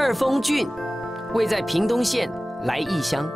二峰郡位在屏东县来义乡。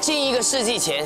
近一个世纪前，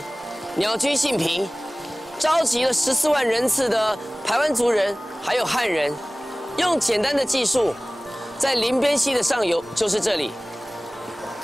鸟居信平召集了十四万人次的台湾族人，还有汉人，用简单的技术，在林边溪的上游，就是这里，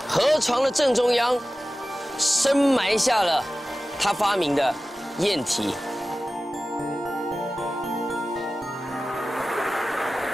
河床的正中央，深埋下了他发明的雁蹄。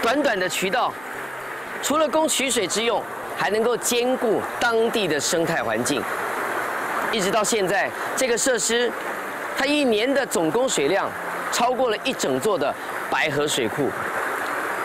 短短的渠道，除了供取水之用，还能够兼顾当地的生态环境。一直到现在，这个设施它一年的总供水量超过了一整座的白河水库，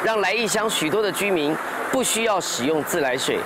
让来义乡许多的居民不需要使用自来水。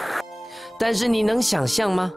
但是你能想象吗？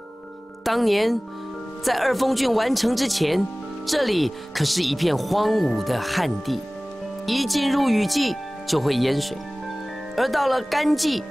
当年在二峰郡完成之前，这里可是一片荒芜的旱地，一进入雨季就会淹水，而到了干季，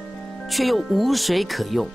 却又无水可用。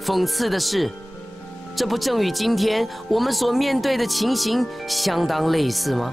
讽刺的是。这不正与今天我们所面对的情形相当类似吗？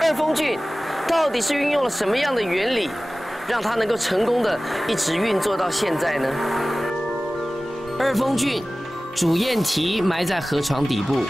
二峰郡到底是运用了什么样的原理，让它能够成功的一直运作到现在呢？二峰郡主堰堤埋在河床底部，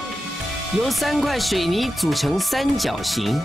由三块水泥组成三角形，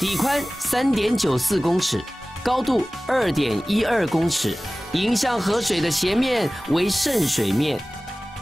底宽三点九四公尺，高度二点一二公尺。迎向河水的斜面为渗水面，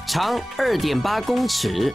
长二点八公尺。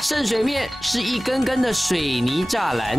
渗水面是一根根的水泥栅栏，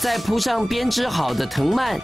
再铺上编织好的藤蔓，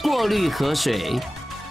过滤河水。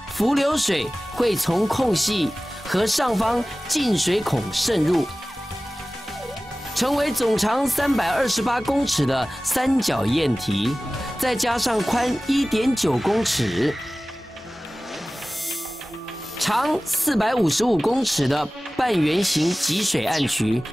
浮流水会从空隙和上方进水孔渗入，成为总长三百二十八公尺的三角堰堤，再加上宽一点九公尺。长四百五十五公尺的半圆形集水暗渠，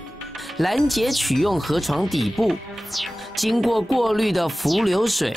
拦截取用河床底部经过过滤的浮流水，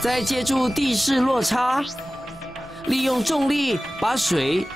再借助地势落差，利用重力把水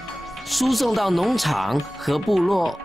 输送到农场和部落。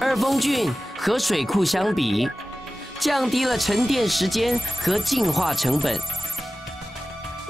二峰郡。和水库相比，降低了沉淀时间和净化成本，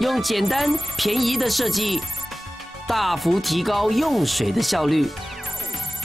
用简单便宜的设计，大幅提高用水的效率，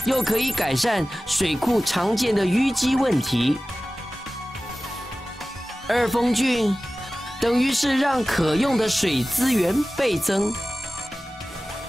又可以改善水库常见的淤积问题。二峰郡等于是让可用的水资源倍增，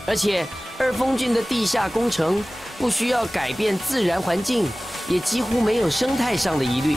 而且二峰郡的地下工程不需要改变自然环境。也几乎没有生态上的疑虑，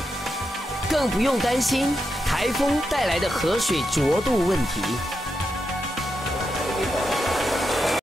更不用担心台风带来的河水浊度问题。